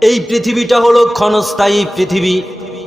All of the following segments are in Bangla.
এই পৃথিবীটা হলো ক্ষণস্থায়ী পৃথিবী,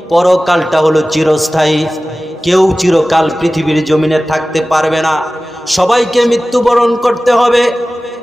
পরকালটা হলো চিরস্থায়ী। কেউ চিরকাল পৃথিবীর জমিনে থাকতে পারবে না। সবাইকে মৃত্যুবরণ করতে হবে।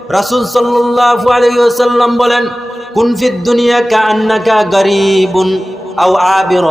রাসুল সাল্লাল্লাহু আলাইহি ওয়াসাল্লাম বলেন কুনফিদ দুনিয়া কা আন্নাকা গরিবুন আও আবির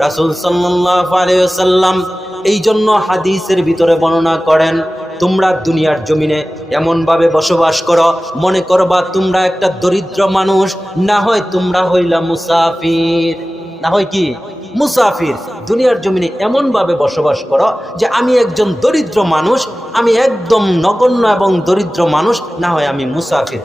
রাসুল সাল্লাল্লাহু আলাইহি ওয়াসাল্লাম এই জন্য হাদিসের ভিতরে বর্ণনা করেন, তোমরা দুনিয়ার জমিনে এমনভাবে বসবাস করো, মনে করবা তোমরা একটা দরিদ্র মানুষ, না হয় তোমরা হইলা মুসাফির। না হয় কি? মুসাফির। দুনিয়ার জমিনে এমনভাবে বসবাস করো যে আমি একজন দরিদ্র মানুষ, আমি একদম নগণ্য এবং দরিদ্র মানুষ, না হয় আমি মুসাফির।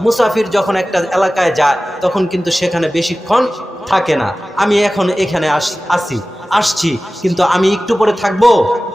মুসাফির যখন একটা এলাকায় যায়, তখন কিন্তু সেখানে বেশিক্ষণ থাকে না। আমি এখন এখানে আস। আসছি কিন্তু আমি একটু পরে থাকবো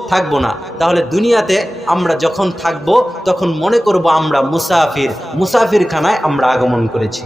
থাকবো না তাহলে দুনিয়াতে আমরা যখন থাকবো তখন মনে করব আমরা মুসাফির মুসাফির খানায় আমরা আগমন করেছি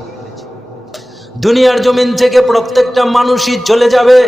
দুনিয়ার জমিন থেকে প্রত্যেকটা মানুষই চলে যাবে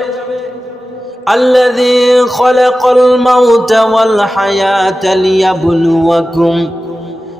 الذي خلق الموت والحياة ليبلوكم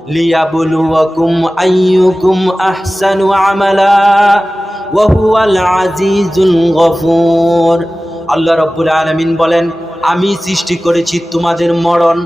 ليبلوكم أيكم أحسن عملا وهو العزيز الغفور আল্লাহ রব্বুল আলমিন বলেন আমি সৃষ্টি করেছি তোমাদের মরণ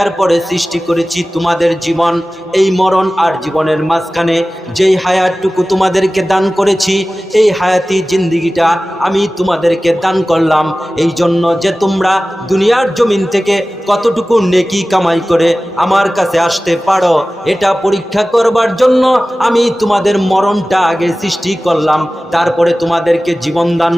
এরপরে সৃষ্টি করেছি তোমাদের জীবন। এই মরণ আর জীবনের মাঝখানে যেই হায়াতটুকু তোমাদেরকে দান করেছি, এই হায়াতি জিন্দিগিটা আমি তোমাদেরকে দান করলাম। এই জন্য যে তোমরা দুনিয়ার জমিন থেকে কতটুকু নেকি কামাই করে আমার কাছে আসতে পারো, এটা পরীক্ষা করবার জন্য আমি তোমাদের মরণটা আগে সৃষ্টি করলাম। তারপরে তোমাদেরকে জীবন দান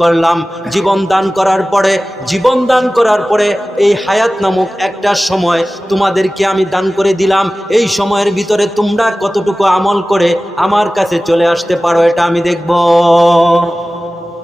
করলাম। জীবন দান করার পরে, জীবন দান করার পরে এই হায়াত নামক একটা সময় তোমাদেরকে আমি দান করে দিলাম। এই সময়ের ভিতরে তোমরা কতটুকু আমল করে আমার কাছে চলে আসতে পারো, এটা আমি দেখব।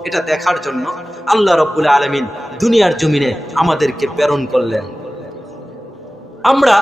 এটা দেখার জন্য আল্লাহ রব্বুল আলমিন দুনিয়ার জমিনে আমাদেরকে প্রেরণ করলেন। আমরা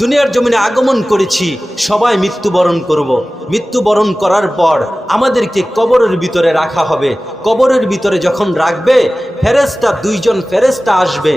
দুনিয়ার জমিনে আগমন করেছি, সবাই মৃত্যুবরণ করব। মৃত্যুবরণ করার পর আমাদেরকে কবরের ভিতরে রাখা হবে। কবরের ভিতরে যখন রাখবে ফেরেস্তা দুইজন ফেরেস্তা আসবে।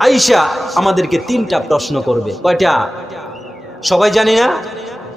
আইসা আমাদেরকে তিনটা প্রশ্ন করবে। কয়টা? সবাই জানি না?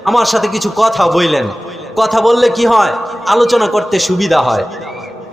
আমার সাথে কিছু কথা বললেন। কথা বললে কি হয়? আলোচনা করতে সুবিধা হয়।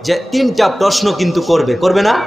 যে তিনটা প্রশ্ন কিন্তু করবে। করবে না?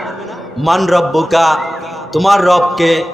মান রব্বুকা, তোমার রবকে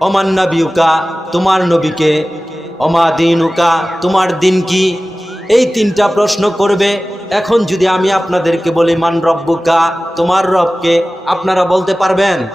অমান নবিউকা, তোমার নবীকে অমা দিনুকা, তোমার দিন কি? এই তিনটা প্রশ্ন করবে। এখন যদি আমি আপনাদেরকে বলি, মান রব্বুকা, তোমার রবকে, আপনারা বলতে পারবেন?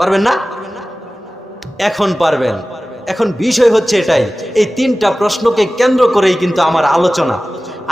পারবেন না? এখন পারবেন। এখন বিষয় হচ্ছে এটাই, এই তিনটা প্রশ্নকে কেন্দ্র করেই কিন্তু আমার আলোচনা।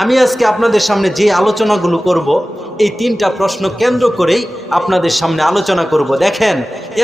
আমি আজকে আপনাদের সামনে যে আলোচনাগুলো করব, এই তিনটা প্রশ্ন কেন্দ্র করেই আপনাদের সামনে আলোচনা করব। দেখেন,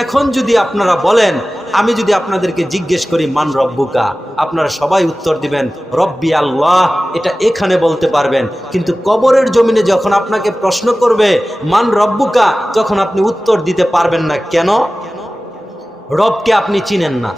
এখন যদি আপনারা বলেন আমি যদি আপনাদেরকে জিজ্ঞেস করি, মান রব্বুকা? আপনারা সবাই উত্তর দিবেন, রব্বি আল্লাহ। এটা এখানে বলতে পারবেন। কিন্তু কবরের জমিনে যখন আপনাকে প্রশ্ন করবে, মান রব্বুকা? তখন আপনি উত্তর দিতে পারবেন না। কেন? রবকে আপনি চিনেন না।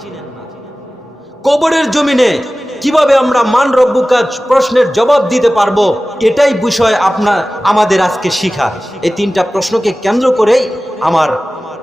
কবরের জমিনে কীভাবে আমরা মান রব্বুকা? প্রশ্নের জবাব দিতে পারব? এটাই বিষয় আপনার আমাদের আজকে শিখা। এই তিনটা প্রশ্নকে কেন্দ্র করেই আমার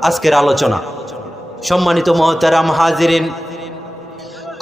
আজকের আলোচনা। সম্মানিত মহতারাম হাজিরিন,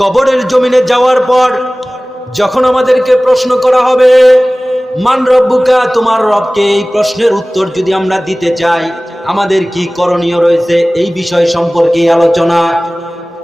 কবরের জমিনে যাওয়ার পর যখন আমাদেরকে প্রশ্ন করা হবে, মান রব্বুকা? তোমার রবকে এই প্রশ্নের উত্তর যদি আমরা দিতে চাই, আমাদের কি করণীয় রয়েছে? এই বিষয় সম্পর্কে আলোচনা।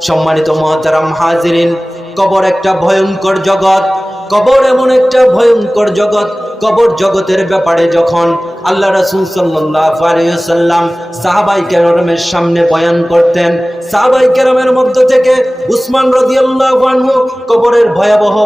সম্মানিত মহতারাম হাজিরিন, কবর একটা ভয়ঙ্কর জগৎ। কবর এমন একটা ভয়ঙ্কর জগৎ কবর জগতের ব্যাপারে যখন আল্লাহ রসুল সাল্লাম সাহাবাই কেরামের সামনে বয়ান করতেন, সাহাবাই কেরামের মধ্য থেকে উসমান রদিয়াল্লাহু কবরের ভয়াবহ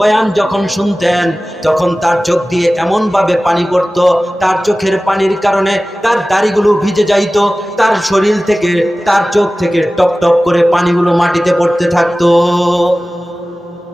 বয়ান যখন শুনতেন, তখন তার চোখ দিয়ে এমনভাবে পানি পড়ত, তার চোখের পানির কারণে তার দাড়িগুলো ভিজে যাইত, তার শরীর থেকে, তার চোখ থেকে টপ টপ করে পানিগুলো মাটিতে পড়তে থাকতো।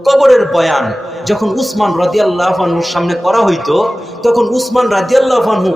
কবরের বয়ান, যখন উসমান রাদিয়াল্লাহনুর সামনে করা হইতো, তখন উসমান রাদিয়াল্লাহনু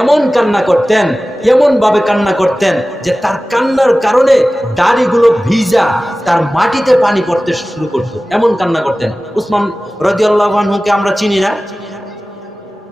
এমন কান্না করতেন এমন ভাবে কান্না করতেন যে তার কান্নার কারণে দাড়িগুলো ভিজা, তার মাটিতে পানি পড়তে শুরু করতো। এমন কান্না করতেন। উসমান রাদিয়াল্লাহনুকে আমরা চিনি না।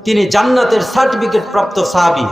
তিনি জান্নাতের সার্টিফিকেট প্রাপ্ত সাহাবি।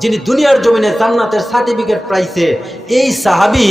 যিনি দুনিয়ার জমিনে জান্নাতের সার্টিফিকেট পাইছে, এই সাহাবি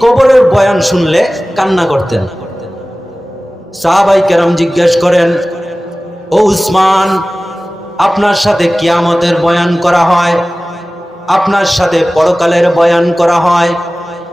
কবরের বয়ান শুনলে কান্না করতেন। সাহাবাই কেরাম জিজ্ঞেস করেন, ও উসমান, আপনার সাথে কিয়ামতের বয়ান করা হয়? আপনার সাথে পরকালের বয়ান করা হয়?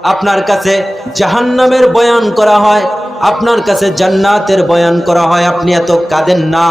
আপনার কাছে জাহান্নামের বয়ান করা হয়? আপনার কাছে জান্নাতের বয়ান করা হয়, আপনি এত কাঁদেন না।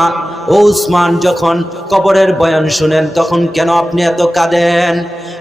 ও উসমান, যখন কবরের বয়ান শুনেন, তখন কেন আপনি এত কাঁদেন?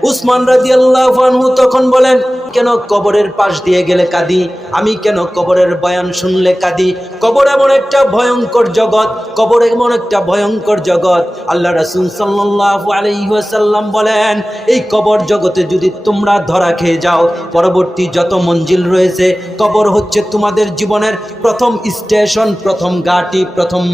উসমান রাদিয়াল্লাহু আনহু তখন বলেন, কেন কবরের পাশ দিয়ে গেলে কাঁদি? আমি কেন কবরের বয়ান শুনলে কাঁদি? কবর এমন একটা ভয়ঙ্কর জগৎ, কবর এমন একটা ভয়ঙ্কর জগৎ। আল্লাহ রাসূল সাল্লাল্লাহু আলাইহি ওয়াসাল্লাম বলেন, এই কবর জগতে যদি তোমরা ধরা খেয়ে যাও, পরবর্তী যত মঞ্জিল রয়েছে, কবর হচ্ছে তোমাদের জীবনের প্রথম স্টেশন, প্রথম গাটি প্রথম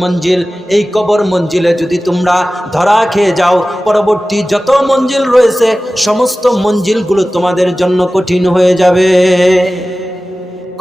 মঞ্জিল। এই কবর মঞ্জিলে যদি তোমরা ধরা খেয়ে যাও, পরবর্তী যত মঞ্জিল রয়েছে, সমস্ত মঞ্জিলগুলো তোমাদের জন্য কঠিন হয়ে যাবে।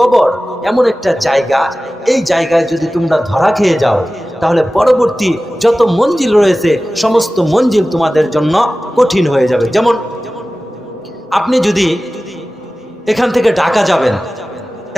কবর এমন একটা জায়গা। এই জায়গায় যদি তোমরা ধরা খেয়ে যাও, তাহলে পরবর্তী যত মঞ্জিল রয়েছে, সমস্ত মঞ্জিল তোমাদের জন্য কঠিন হয়ে যাবে। যেমন, আপনি যদি এখান থেকে ঢাকা যাবেন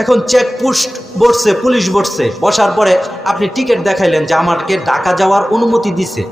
এখন চেকপোস্ট বসছে পুলিশ বসছে। বসার পরে আপনি টিকিট দেখাইলেন যে আমাকে ঢাকা যাওয়ার অনুমতি দিছে।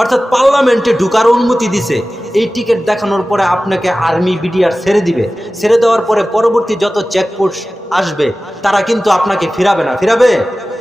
অর্থাৎ পার্লামেন্টে ঢুকার অনুমতি দিছে। এই টিকিট দেখানোর পরে আপনাকে আর্মি, বিডিআর ছেড়ে দিবে। ছেড়ে দেওয়ার পরে পরবর্তী যত চেকপোস্ট আসবে, তারা কিন্তু আপনাকে ফিরাবে না। ফিরাবে?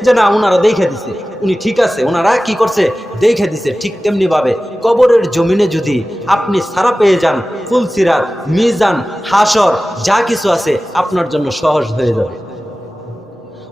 যে না ওনারা দেখে দিছে। উনি ঠিক আছে ওনারা কি করছে? দেখে দিছে, ঠিক তেমনি ভাবে কবরের জমিনে যদি আপনি সারা পেয়ে যান ফুলসিরাত মিজান হাসর যা কিছু আছে, আপনার জন্য সহজ হয়ে যাবে।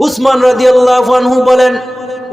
উসমান রাদিয়াল্লাহু আনহু বলেন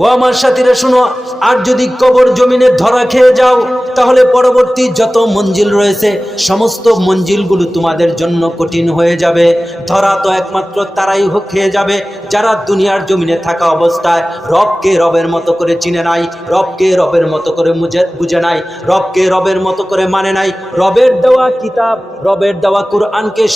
ও আমার সাথীরা শুনো, আর যদি কবর জমিনে ধরা খেয়ে যাও, তাহলে পরবর্তী যত মঞ্জিল রয়েছে, সমস্ত মঞ্জিলগুলো তোমাদের জন্য কঠিন হয়ে যাবে। ধরা তো একমাত্র তারাই হোক খেয়ে যাবে, যারা দুনিয়ার জমিনে থাকা অবস্থায় রবকে রবের মতো করে চিনে নাই, রবকে রবের মতো করে বুঝে নাই, রবকে রবের মতো করে মানে নাই। রবের দেওয়া কিতাব, রবের দেওয়া কুরআনকে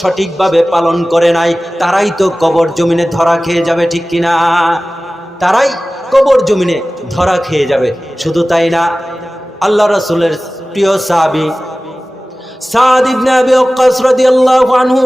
সঠিকভাবে পালন করে নাই। তারাই তো কবর জমিনে ধরা খেয়ে যাবে, ঠিক কিনা? তারাই কবর জমিনে ধরা খেয়ে যাবে। শুধু তাই না, আল্লাহ রসুলের প্রিয় সাহাবি সাদ ইবনে আবি ওয়াক্কাস রাদিয়াল্লাহু আনহু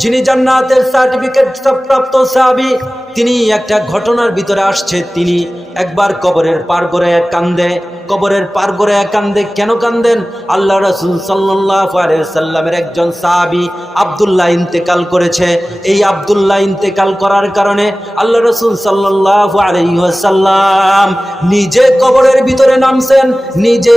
যিনি জান্নাতের সার্টিফিকেট প্রাপ্ত সাহাবী, তিনি একটা ঘটনার ভিতরে আসছে। তিনি একবার কবরের পার করে কান্দে। কবরের পার করে কান্দে, কেন কান্দেন? আল্লাহ রসুল সাল্লামের একজন সাহাবী আব্দুল্লাহ ইন্তেকাল করেছে। এই আব্দুল্লাহ ইন্তেকাল করার কারণে আল্লাহ রাসূল সাল্লাল্লাহু আলাইহি ওয়াসাল্লাম নিজে কবরের ভিতরে নামছেন। নিজে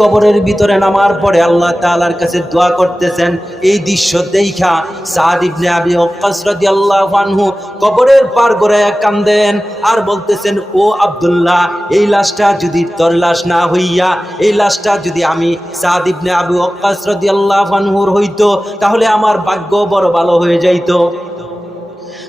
কবরের ভিতরে নামার পরে আল্লাহ তাআলার কাছে দোয়া করতেছেন। এই দৃশ্য দেখা সাদ ইবনে আবি ওয়াক্কাস রাদিয়াল্লাহু আনহু কবরের পার করে কান্দেন আর বলতেছেন, ও আব্দুল্লাহ, এই লাশটা যদি তোর লাশ না হইয়া, এই লাশটা যদি আমি সাদ ইবনে আবু ওয়াক্কাস রাদিয়াল্লাহু আনহুর হইতো, তাহলে আমার ভাগ্য বড় ভালো হয়ে যাইতো।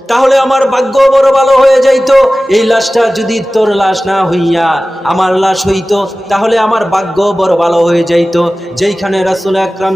তাহলে আমার ভাগ্য বড় ভালো হয়ে যাইতো। এই লাশটা যদি তোর লাশ না হইয়া আমার লাশ হইতো, তাহলে আমার ভাগ্য বড় ভালো হয়ে যাইতো। যেইখানে রাসূল আকরাম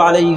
আলাইহি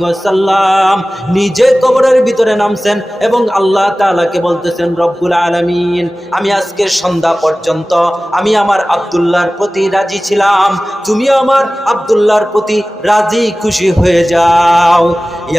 নিজে কবরের ভিতরে নামছেন এবং আল্লাহ তাআলাকে বলতেছেন, রব্বুল আলমিন, আমি আজকের সন্ধ্যা পর্যন্ত আমি আমার আব্দুল্লাহর প্রতি রাজি ছিলাম। তুমিও আমার আব্দুল্লাহর প্রতি রাজি খুশি হয়ে যাও।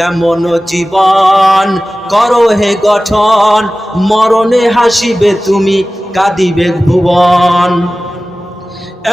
এমন জীবন করো হে গঠন, মরণে হাসিবে তুমি, কাঁদিবে ভুবন।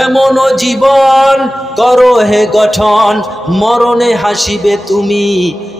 এমন জীবন করো হে গঠন, মরণে হাসিবে তুমি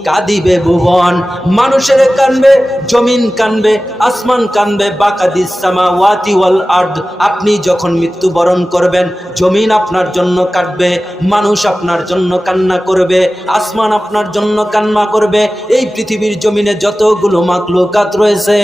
কাঁদিবে ভুবন, মানুষের কানবে, জমিন কানবে, আসমান কানবে বাকাদিস সামাওয়াতি ওয়াল আরদ। আপনি যখন মৃত্যুবরণ করবেন, জমিন আপনার জন্য কাটবে, মানুষ আপনার জন্য কান্না করবে, আসমান আপনার জন্য কান্না করবে। এই পৃথিবীর জমিনে যতগুলো মাকলুকাত রয়েছে,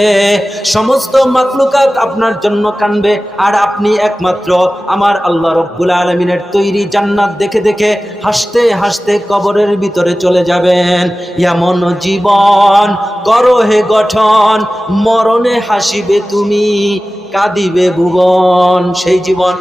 সমস্ত মাকলুকাত আপনার জন্য কানবে। আর আপনি একমাত্র আমার আল্লাহ রব্বুল আলমিনের তৈরি জান্নাত দেখে দেখে হাসতে হাসতে কবরের ভিতরে চলে যাবেন। এমন জীবন, করো হে গঠন, মরণে হাসিবে তুমি, কাঁদিবে ভুবন। সেই জীবন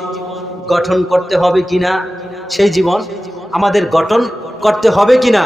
গঠন করতে হবে কিনা? সেই জীবন আমাদের গঠন করতে হবে কিনা?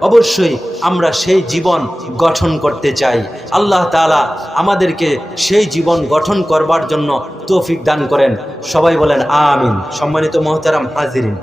অবশ্যই আমরা সেই জীবন গঠন করতে চাই। আল্লাহ তাআলা আমাদেরকে সেই জীবন গঠন করবার জন্য তৌফিক দান করেন। সবাই বলেন, আমিন। সম্মানিত মহতারাম হাজিরিন,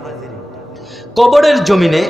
কবরের জমিনে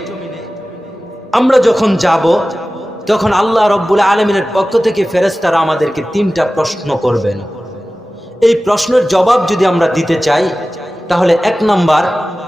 আমরা যখন যাব, তখন আল্লাহ রব্বুল আলমিনের পক্ষ থেকে ফেরেস্তারা আমাদেরকে তিনটা প্রশ্ন করবেন। এই প্রশ্নের জবাব যদি আমরা দিতে চাই, তাহলে এক নাম্বার,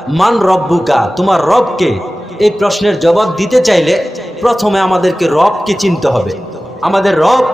মান রব্বুকা, তোমার রবকে। এই প্রশ্নের জবাব দিতে চাইলে প্রথমে আমাদেরকে রবকে চিনতে হবে। আমাদের রব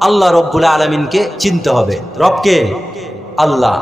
আল্লাহ রব্বুল আলমিনকে চিনতে হবে। রবকে? আল্লাহ।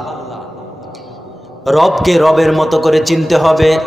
রবকে রবের মতো করে চিনতে হবে।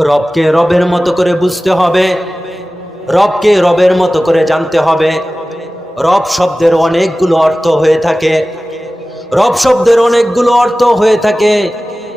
রবকে রবের মতো করে বুঝতে হবে। রবকে রবের মতো করে জানতে হবে। রব শব্দের অনেকগুলো অর্থ হয়ে থাকে। রব শব্দের অনেকগুলো অর্থ হয়ে থাকে।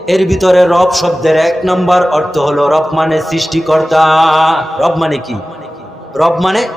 এর ভিতরে রব শব্দের এক নম্বর অর্থ হলো রব মানে সৃষ্টিকর্তা। রব মানে কি? রব মানে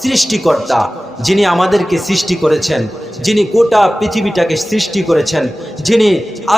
সৃষ্টিকর্তা যিনি আমাদেরকে সৃষ্টি করেছেন, যিনি গোটা পৃথিবীটাকে সৃষ্টি করেছেন, যিনি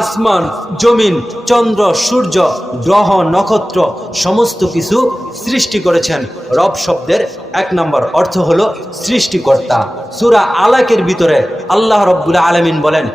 আসমান, জমিন, চন্দ্র, সূর্য, গ্রহ, নক্ষত্র সমস্ত কিছু সৃষ্টি করেছেন। রব শব্দের এক নম্বর অর্থ হলো সৃষ্টিকর্তা। সুরা আলাকের ভিতরে আল্লাহ রব্বুল আলমিন বলেন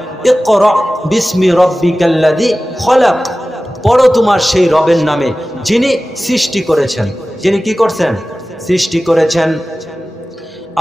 বিস্মি রব্বিকাল্লাযী খলাক। পড়ো তোমার সেই রবের নামে যিনি সৃষ্টি করেছেন। যিনি কি করছেন? সৃষ্টি করেছেন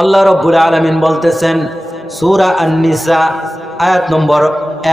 আল্লাহ রব্বুল আলমিন বলতেছেন, সুরা আন্নিসা, আয়াত নম্বর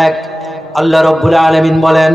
এক। আল্লাহ রব্বুল আলমিন বলেন,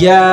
ইয়া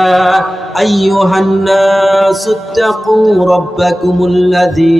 আইয়ুহান নাসু ইত্তাকু রাব্বাকুমুল্লাযী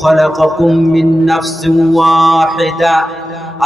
খলাকাকুম মিন নাফসিন ওয়াহিদা।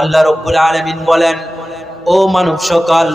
আল্লাহ রব্বুল আলমিন বলেন ও মানব সকাল,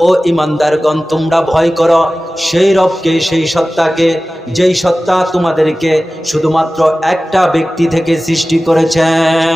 ও ইমানদারগণ, তোমরা ভয় করো। সেই রবকে, সেই সত্তাকে, যেই সত্তা তোমাদেরকে শুধুমাত্র একটা ব্যক্তি থেকে সৃষ্টি করেছেন।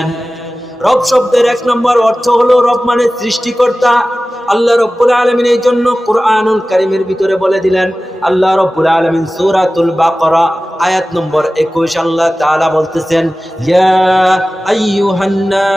রব শব্দের এক নম্বর অর্থ হলো রব মানে সৃষ্টিকর্তা। আল্লাহ রব্বুল আলমিন এই জন্য কোরআনুল কারিমের ভিতরে বলে দিলেন, আল্লাহ রব্বুল আলমিন সূরাতুল বাকরা, আয়াত নম্বর একুশ, আল্লাহ তালা বলতেছেন, ইয়া আইয়ুহান হান্না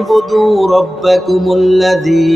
উবুদু রাব্বাকুমুল্লাযী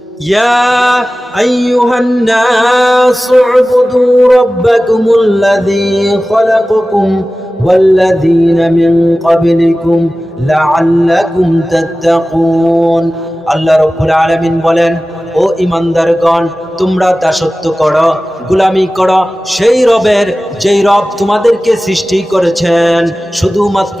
يا أيها الناس اعبدوا ربكم الذي خلقكم والذين من قبلكم لعلكم تتقون. আল্লাহ রব্বুল আলমিন বলেন, ও ইমানদারগণ তোমরা দাসত্ব করো, গুলামি করো, সেই রবের যেই রব তোমাদেরকে সৃষ্টি করেছেন, শুধুমাত্র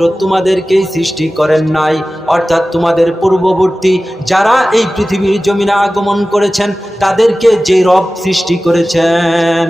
তোমাদেরকেই সৃষ্টি করেন নাই। অর্থাৎ তোমাদের পূর্ববর্তী যারা এই পৃথিবীর জমিনে আগমন করেছেন, তাদেরকে যেই রব সৃষ্টি করেছেন,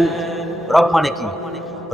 রব মানে কি?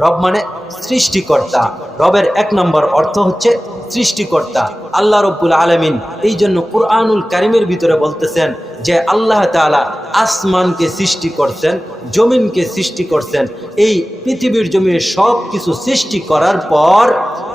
রব মানে সৃষ্টিকর্তা। রবের এক নম্বর অর্থ হচ্ছে সৃষ্টিকর্তা আল্লাহ রব্বুল আলমিন এই জন্য কুরআনুল কারিমের ভিতরে বলতেছেন যে আল্লাহ তাআলা আসমানকে সৃষ্টি করছেন, জমিনকে সৃষ্টি করছেন। এই পৃথিবীর জমির সব কিছু সৃষ্টি করার পর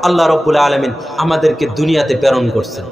আল্লাহ রব্বুল আলমিন আমাদেরকে দুনিয়াতে প্রেরণ করছেন।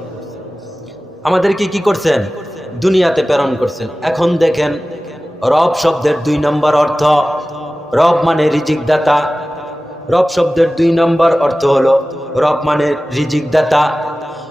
আমাদেরকে কি করছেন? দুনিয়াতে প্রেরণ করছেন। এখন দেখেন, রব শব্দের দুই নম্বর অর্থ, রব মানে রিজিক দাতা রব শব্দের দুই নম্বর অর্থ হলো রব মানে রিজিক দাতা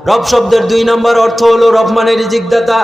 রব শব্দের দুই নম্বর অর্থ হলো রব মানে রিজিক দাতা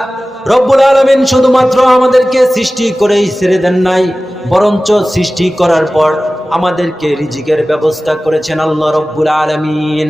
রব্বুল আলমিন শুধুমাত্র আমাদেরকে সৃষ্টি করেই ছেড়ে দেন নাই, বরঞ্চ সৃষ্টি করার পর আমাদেরকে রিজিকের ব্যবস্থা করেছেন আল্লাহ রব্বুল আলমিন।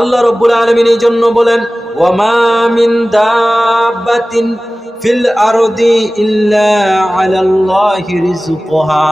আল্লাহ রব্বুল আলমিন এই জন্য বলেন, ওয়ামা মিন দাব্বাতিন ফিল আরদি ইল্লা আলাল্লাহি রিজকুহা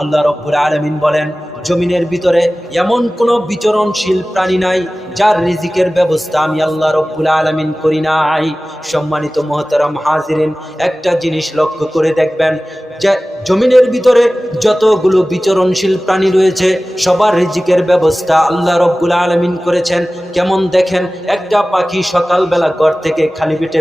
আল্লাহ রব্বুল আলামিন বলেন জমিনের ভিতরে এমন কোনো বিচরণশীল প্রাণী নাই, যার রিজিকের ব্যবস্থা আমি আল্লাহ রব্বুল আলামিন করি নাই। সম্মানিত মহতারাম হাজিরিন, একটা জিনিস লক্ষ্য করে দেখবেন যে জমিনের ভিতরে যতগুলো বিচরণশীল প্রাণী রয়েছে, সবার রিজিকের ব্যবস্থা আল্লাহ রব্বুল আলমিন করেছেন। কেমন দেখেন, একটা পাখি সকালবেলা ঘর থেকে খালি পেটে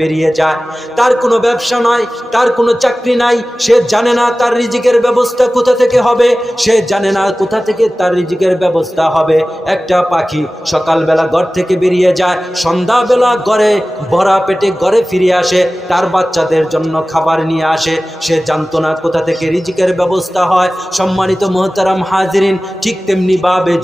বেরিয়ে যায়। তার কোনো ব্যবসা নয় তার কোনো চাকরি নাই, সে জানে না তার রিজিকের ব্যবস্থা কোথা থেকে হবে, সে জানে না কোথা থেকে তার রিজিকের ব্যবস্থা হবে। একটা পাখি সকালবেলা ঘর থেকে বেরিয়ে যায়, সন্ধ্যাবেলা ঘরে ভরা পেটে ঘরে ফিরে আসে, তার বাচ্চাদের জন্য খাবার নিয়ে আসে। সে জানতো না কোথা থেকে রিজিকের ব্যবস্থা হয়। সম্মানিত মোহতারাম হাজরিন, ঠিক তেমনিভাবে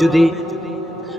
যদি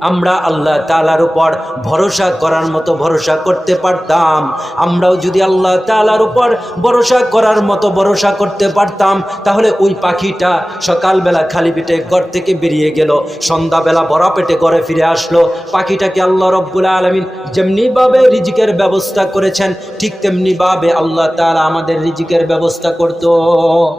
আমরা আল্লাহ তালার উপর ভরসা করার মতো ভরসা করতে পারতাম। আমরাও যদি আল্লাহ তালার উপর ভরসা করার মতো ভরসা করতে পারতাম, তাহলে ওই পাখিটা সকালবেলা খালি পেটে ঘর থেকে বেরিয়ে গেল, সন্ধ্যাবেলা বড় পেটে ঘরে ফিরে আসলো। পাখিটাকে আল্লাহ রব্বুল আলমিন যেমনিভাবে রিজিকের ব্যবস্থা করেছেন, ঠিক তেমনিভাবে আল্লাহ তালা আমাদের রিজিকের ব্যবস্থা করতো।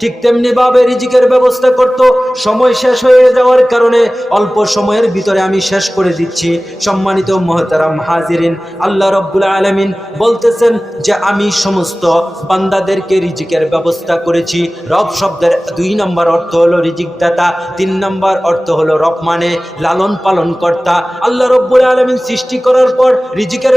ঠিক তেমনি ভাবে রিজিকের ব্যবস্থা করত। সময় শেষ হয়ে যাওয়ার কারণে অল্প সময়ের ভিতরে আমি শেষ করে দিচ্ছি। সম্মানিত মহতারাম হাজিরিন, আল্লাহ রব্বুল আলমিন বলতেছেন যে আমি সমস্ত বান্দাদেরকে রিজিকের ব্যবস্থা করেছি। রব শব্দের দুই নম্বর অর্থ হলো রিজিক দাতা তিন নম্বর অর্থ হলো রব মানে লালন পালন কর্তা। আল্লাহ রব্বুল আলমিন সৃষ্টি করার পর রিজিকের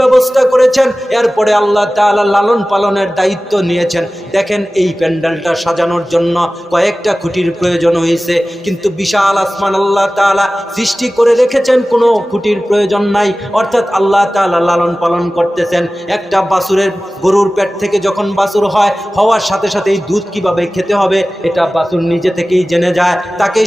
ব্যবস্থা করেছেন। এরপরে আল্লাহ তাআলা লালন পালনের দায়িত্ব নিয়েছেন। দেখেন এই প্যান্ডেলটা সাজানোর জন্য কয়েকটা খুঁটির প্রয়োজন হয়েছে। কিন্তু বিশাল আসমান আল্লাহ তাআলা সৃষ্টি করে রেখেছেন, কোনো খুঁটির প্রয়োজন নাই। অর্থাৎ আল্লাহ তাআলা লালন পালন করতেছেন। একটা বাছুরের গরুর পেট থেকে যখন বাসুর হয়, হওয়ার সাথে সাথেই দুধ কীভাবে খেতে হবে, এটা বাসুর নিজে থেকেই জেনে যায় তাকে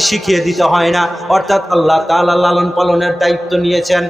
শিখিয়ে দিতে হয় না। অর্থাৎ আল্লাহ তাআলা লালন পালনের দায়িত্ব নিয়েছেন।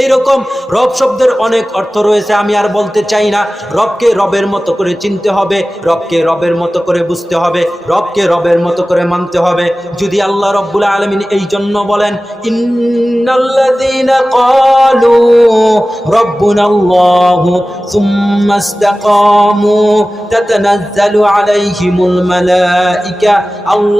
এইরকম রব শব্দের অনেক অর্থ রয়েছে, আমি আর বলতে চাই না। রবকে রবের মতো করে চিনতে হবে, রবকে রবের মতো করে বুঝতে হবে, রবকে রবের মতো করে মানতে হবে। যদি আল্লাহ রব্বুল আলমিন এই জন্য বলেন, ইন্নাল্লাযীনা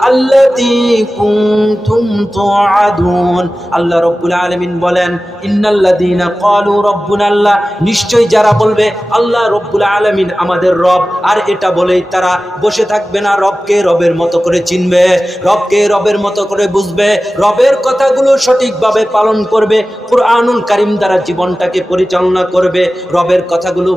ক্বালু রাব্বুনাল্লাহু সুম্মা ইসতাকামু তাতানাজ্জালু আলাইহিমুল মালাইকা আল্লা তাখাফু ওয়া লা তাহজানু ওয়া আবশিরু বিল জান্নাহ আল্লাতী কুনতুম তুআদুন। আল্লাহ রাব্বুল আলামিন বলেন, ইন্নাল্লাযীনা ক্বালু রাব্বুনাল্লাহ। নিশ্চয় যারা বলবে, আল্লাহ রাব্বুল আলামিন আমাদের রব। আর এটা বলেই তারা বসে থাকবে না, রবকে রবের মতো করে চিনবে, রবকে রবের মতো করে বুঝবে। রবের কথাগুলো সঠিকভাবে পালন করবে, কোরআনুল কারিম দ্বারা জীবনটাকে পরিচালনা করবে, রবের কথাগুলো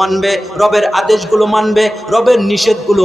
মানবে, রবের আদেশগুলো মানবে, রবের নিষেধগুলো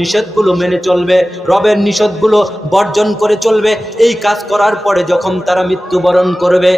নিষেধগুলো মেনে চলবে, রবের নিষেধগুলো বর্জন করে চলবে। এই কাজ করার পরে যখন তারা মৃত্যুবরণ করবে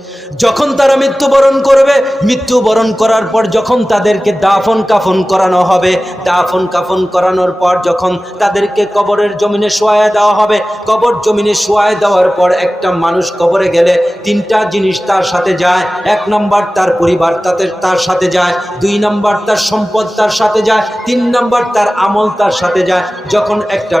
যখন তারা মৃত্যুবরণ করবে, মৃত্যুবরণ করার পর যখন তাদেরকে দাফন কাফন করানো হবে, দাফন কাফন করানোর পর যখন তাদেরকে কবরের জমিনে শোয়া দেওয়া হবে, কবর জমিনে শোয়ায় দেওয়ার পর একটা মানুষ কবরে গেলে তিনটা জিনিস তার সাথে যায়। এক নম্বর তার পরিবার তাতে তার সাথে যায়, দুই নম্বর তার সম্পদ তার সাথে যায়, তিন নম্বর তার আমল তার সাথে যায়। যখন একটা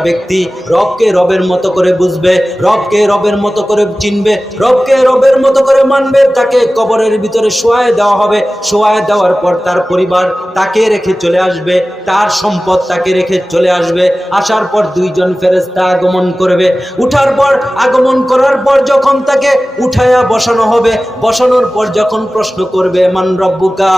ব্যক্তি রবকে রবের মতো করে বুঝবে, রবকে রবের মতো করে চিনবে, রবকে রবের মতো করে মানবে তাকে কবরের ভিতরে শোয়ায় দেওয়া হবে। শোয়ায় দেওয়ার পর তার পরিবার তাকে রেখে চলে আসবে, তার সম্পদ তাকে রেখে চলে আসবে। আসার পর দুইজন ফেরেস্তা আগমন করবে। উঠার পর, আগমন করার পর যখন তাকে উঠায়া বসানো হবে, বসানোর পর যখন প্রশ্ন করবে, মান রব্বুকা?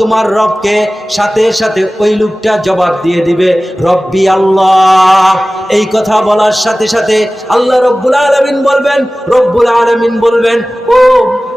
তোমার রবকে সাথে সাথে ওই লোকটা জবাব দিয়ে দিবে, রব্বি আল্লাহ। এই কথা বলার সাথে সাথে আল্লাহ রব্বুল আলমিন বলবেন, রব্বুল আলমিন বলবেন, ও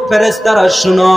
ফেরেস্তারা শুনো,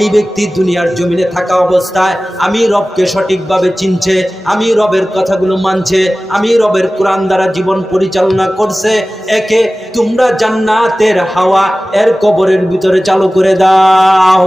এই ব্যক্তি দুনিয়ার জমিনে থাকা অবস্থায় আমি রবকে সঠিকভাবে চিনছে, আমি রবের কথাগুলো মানছে, আমি রবের কোরআন দ্বারা জীবন পরিচালনা করছে, একে তোমরা জান্নাতের হাওয়া এর কবরের ভিতরে চালু করে দাও।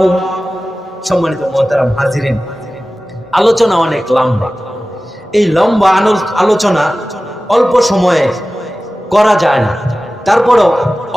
সম্মানিত মহতারাম হাজিরিন, আলোচনা অনেক লম্বা। এই লম্বা আলোচনা অল্প সময়ে করা যায় না। তারপরও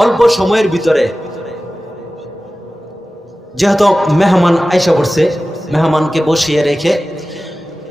অল্প সময়ের ভিতরে যেহেতু মেহমান আইসা পড়ছে, মেহমানকে বসিয়ে রেখে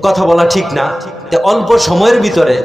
কথা বলা ঠিক না অল্প সময়ের ভিতরে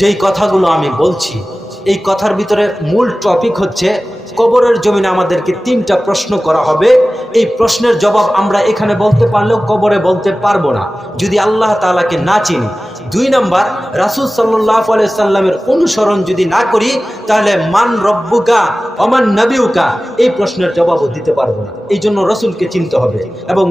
যেই কথাগুলো আমি বলছি এই কথার ভিতরে মূল টপিক হচ্ছে, কবরের জমিনে আমাদেরকে তিনটা প্রশ্ন করা হবে। এই প্রশ্নের জবাব আমরা এখানে বলতে পারলেও কবরে বলতে পারব না। যদি আল্লাহ তালাকে না চিনি দুই নাম্বার, রাসুল সাল্লাহ সাল্লামের অনুসরণ যদি না করি, তাহলে মান রব্বুকা অমান নবিউকা? এই প্রশ্নের জবাবও দিতে পারব না। এই জন্য রসুলকে চিনতে হবে এবং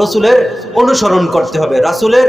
রসুলের অনুসরণ করতে হবে। রাসুলের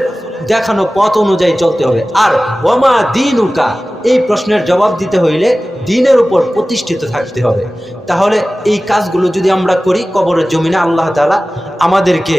দেখানো পথ অনুযায়ী চলতে হবে। আর ওমা দিন উকা এই প্রশ্নের জবাব দিতে হইলে দিনের উপর প্রতিষ্ঠিত থাকতে হবে। তাহলে এই কাজগুলো যদি আমরা করি, কবরের জমিনে আল্লাহ তাআলা আমাদেরকে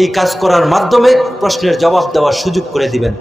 এই কাজ করার মাধ্যমে প্রশ্নের জবাব দেওয়ার সুযোগ করে দিবেন।